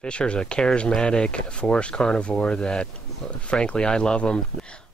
Fisher's a charismatic forest carnivore that, frankly, I love them.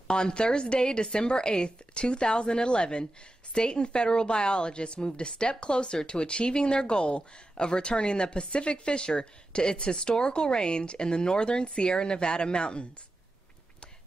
On Thursday, December 8th, 2011, state and federal biologists moved a step closer to achieving their goal of returning the Pacific fisher to its historical range in the northern Sierra Nevada mountains.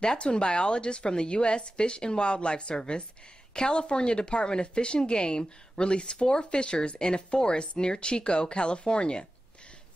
That's when biologists from the U.S. Fish and Wildlife Service, California Department of Fish and Game released four fishers in a forest near Chico, California.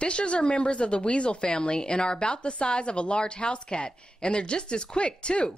Fishers are members of the weasel family and are about the size of a large house cat, and they're just as quick, too.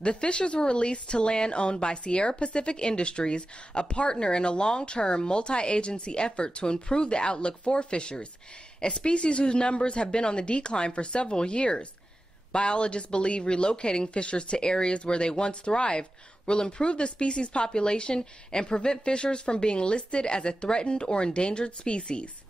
The fishers were released to land owned by Sierra Pacific Industries, a partner in a long-term multi-agency effort to improve the outlook for fishers, a species whose numbers have been on the decline for several years. Biologists believe relocating fishers to areas where they once thrived will improve the species population and prevent fishers from being listed as a threatened or endangered species.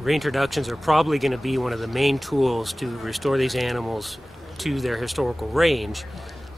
Reintroductions are probably going to be one of the main tools to restore these animals to their historical range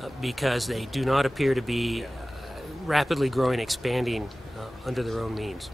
uh, because they do not appear to be uh, rapidly growing, expanding uh, under their own means.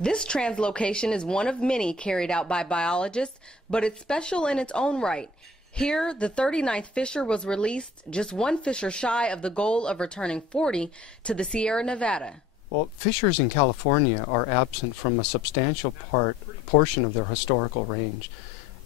This translocation is one of many carried out by biologists, but it's special in its own right. Here, the 39th Fisher was released just one Fisher shy of the goal of returning 40 to the Sierra Nevada. Well, fishers in California are absent from a substantial part portion of their historical range.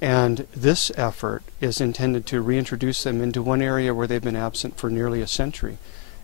And this effort is intended to reintroduce them into one area where they've been absent for nearly a century.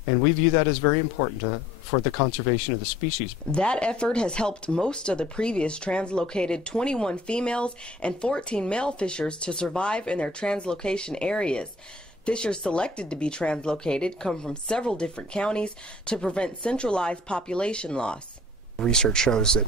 And we view that as very important to, for the conservation of the species. That effort has helped most of the previous translocated 21 females and 14 male fishers to survive in their translocation areas. Fishers selected to be translocated come from several different counties to prevent centralized population loss. Research shows that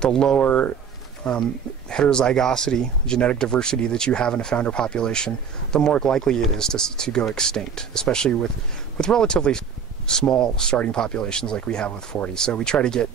the lower um, heterozygosity, genetic diversity that you have in a founder population, the more likely it is to, to go extinct, especially with, with relatively small starting populations like we have with 40. So we try to get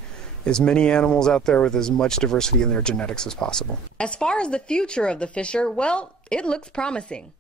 as many animals out there with as much diversity in their genetics as possible. As far as the future of the fisher, well, it looks promising.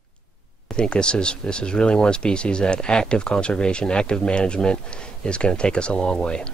I think this is this is really one species that active conservation, active management is going to take us a long way.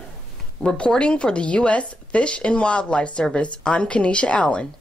Reporting for the U.S. Fish and Wildlife Service, I'm Kenesha Allen.